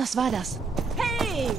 Was war das? Hey!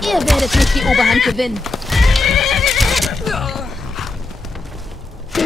Ihr werdet nicht die Oberhand gewinnen. Die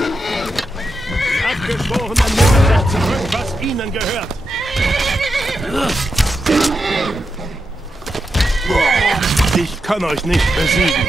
Abgeschworenen nehmen sich zurück, was ihnen gehört. Ich kann euch nicht besiegen.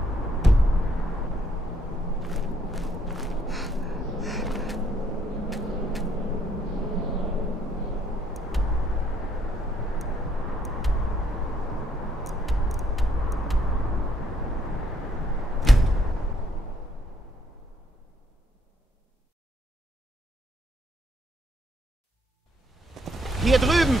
Hier drüben!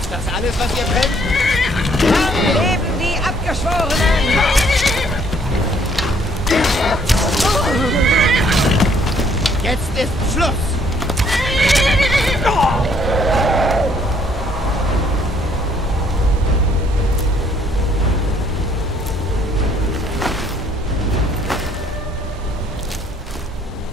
Ist das alles, was ihr könnt? Lang leben die Abgeschworenen! Jetzt ist Schluss!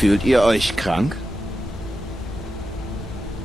Fühlt ihr euch krank?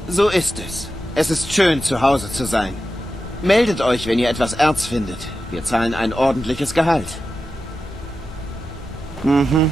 So ist es. Es ist schön, zu Hause zu sein. Meldet euch, wenn ihr etwas Erz findet. Wir zahlen ein ordentliches Gehalt. Mhm.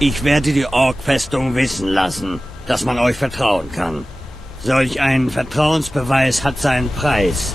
Ich werde die Ork-Festung wissen lassen, dass man euch vertrauen kann. Solch ein Vertrauensbeweis hat seinen Preis.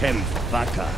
Kämpft wacker.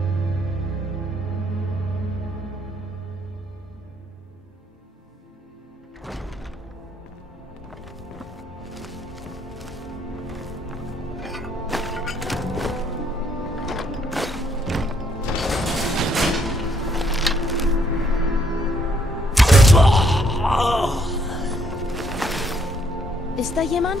Ist da jemand?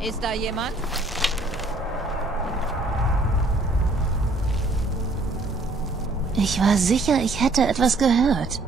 Ist da jemand? Ich war sicher, ich hätte etwas gehört.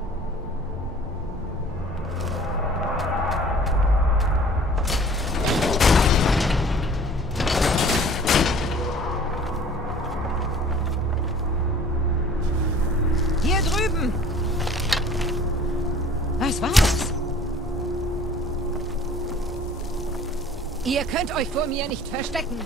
euch vor mir nicht verstecken.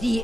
Die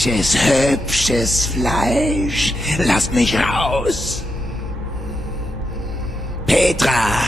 Hübsches, hübsches Fleisch. Lass mich raus. Petra,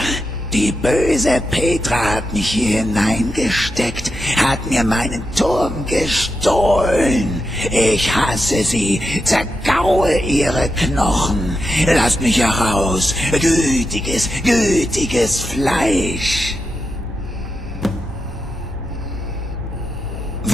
die böse Petra hat mich hier hineingesteckt, hat mir meinen Turm gestohlen. Ich hasse sie, zergaue ihre Knochen. Lasst mich heraus, gütiges, gütiges Fleisch.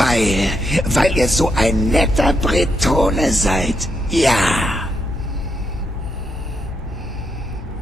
Weil, weil ihr so ein netter Bretone seid. Ja.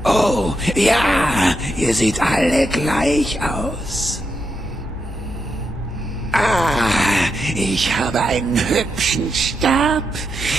Oh, ja, ihr seht alle gleich aus. Ah, ich habe einen hübschen Stab.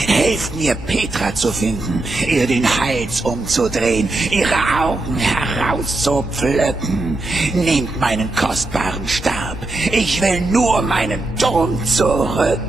Helft mir, Petra zu finden, ihr den Hals umzudrehen, ihre Augen herauszupflücken. Nehmt meinen kostbaren Stab. Ich will nur meinen Turm zurück.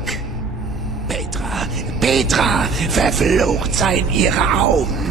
Petra, Petra, verflucht seien ihre Augen.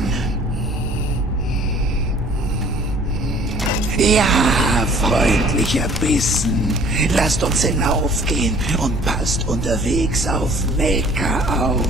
Ja, freundlicher Bissen. Lasst uns hinaufgehen und passt unterwegs auf Melka auf.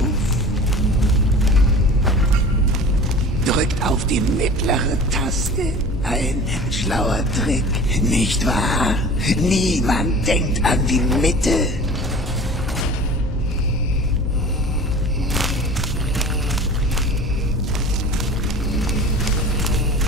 Drückt auf die mittlere Taste. Ein schlauer Trick, nicht wahr? Niemand denkt an die Mitte.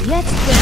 Jetzt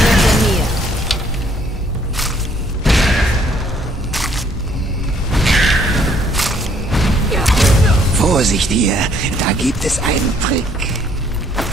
Vorsicht hier, da gibt es einen Trick.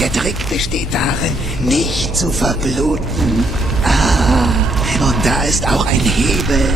Der Trick besteht darin, nicht zu verbluten. Ah, und da ist auch ein Hebel.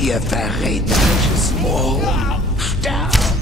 Ihr verräterisches Mohren. Sterb!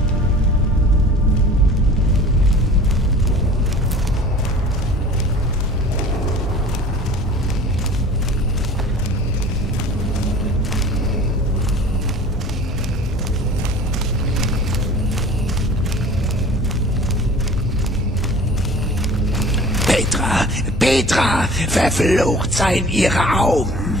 Petra, verflucht seien ihre Augen.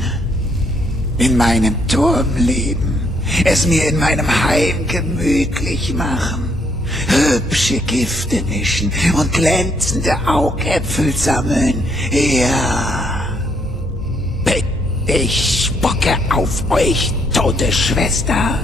In meinem Turm leben, es mir in meinem Heim gemütlich machen, hübsche Gifte mischen und glänzende Augäpfel sammeln. Ja. Ich spucke auf euch, tote Schwester.